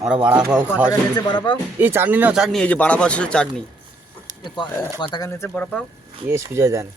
আমরা বাড়া পাও ক খাওয়া টাকা শুরু নিচে বড়া পাও এই চাটনি নাও চাটনি এই যে বাড়া পাওয়ার সাথে চাটনি এ ক- এ ক টাকা নিচে বড়া পাও এ সুজা জানে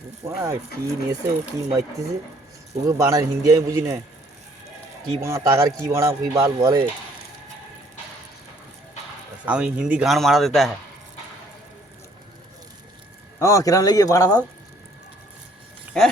ও বাড়া কি নিয়েছে ও কি মারতেছে ওকে বানার হিন্দি আমি বুঝি না কি বানা টাকার কি বানা ওই বাল বলে আমি হিন্দি গান মারা দেতা হ্যাঁ हाँ किराम लेंगे बड़ा भाव हैं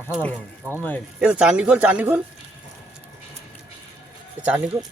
অসাধারণ কমেন্ট ये तो चांदी खोल चांदी खोल চাটনি কর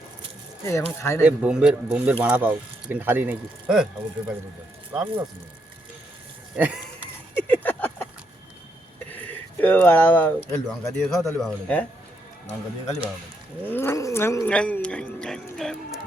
এখন খাই না বোম্বের বোম্বের বাঁড়া পাও চিকেন থালি নাকি? হ্যাঁ লঙ্কা দিয়ে খাও তাহলে ভালো লাগে। হ্যাঁ? লঙ্কা দিয়ে খালি ভালো লাগে।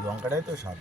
লঙ্কাটাই তো স্বাদ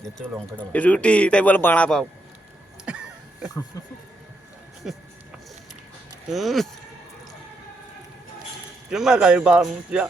এর থেকে লঙ্কাটা রুটি তাই বল বাড়া পাও। হুম। কিমা গাড়ি বা মুচিয়া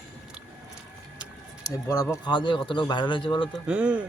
এই বড়া খাওয়া দিয়ে কত লোক ভাইরাল হয়েছে বলো তো? হুম।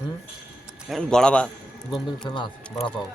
হুম? বড়া পাও বোম্বে ফেমাস বড়া পাও।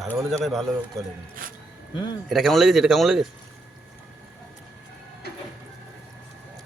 ভালো ভালো জায়গায় ভালো করে হুম। এটা কেমন লেগেছে? এটা কেমন লেগেছে?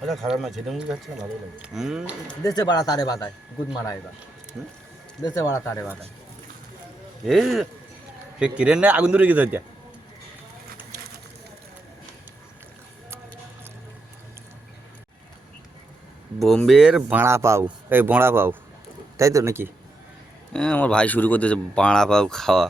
এটা খারাপ না ছেলে মুখে খাচ্ছে না ভালো লাগে হুম। দেশে বাড়া তারে বাদায় গুদ মারা এবার। হুম? দেশে বাড়া তারে বাদায় এ সে কিরেন না আগুন ধরে গেছে বোম্বের বাঁড়া পাও এই বড়া পাও তাই তো নাকি? হ্যাঁ আমার ভাই শুরু করতেছে বাঁড়া পাও খাওয়া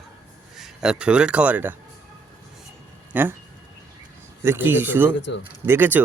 ফেভারিট খাবার এটা? হ্যাঁ? এটা কি দেখেছ, শুধু? দেখেছ?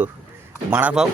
বাঁড়া পাও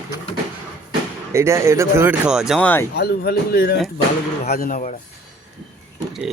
এটা এটা ফেভারিট খাওয়া জামাই। আলু ফালুগুলো এরকম একটু ভালো করে ভাজে না বাড়া। এ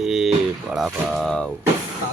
বাড়া পাও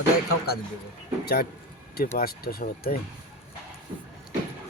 দাওয়া খাও কাজ দেবে। চারটে পাঁচটা সবার তাই?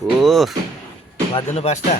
ও ভাজনে পাঁচটা।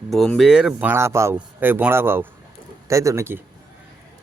বোম্বের বাঁড়া পাও। এই বড়া পাও। তাই তো নাকি?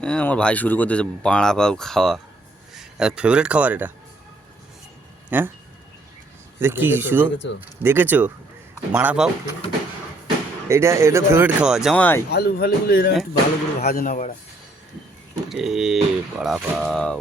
হ্যাঁ আমার ভাই শুরু করতেছে বাঁড়া পাও খাওয়া। ফেভারিট খাবার এটা? হ্যাঁ? এটা কি শুধু? দেখেছ? বাঁড়া পাও? এটা এটা ফেভারিট খাওয়া জামাই। আলু ফালুগুলো এরকম একটু ভালো করে ভাজে না বাড়া। এ বাড়া পাও।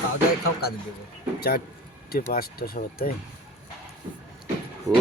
খাওয়া দাওয়া খাও কাজ দেবে। চারটে পাঁচটা সবার তাই? ও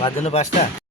ভাজনে পাঁচটা।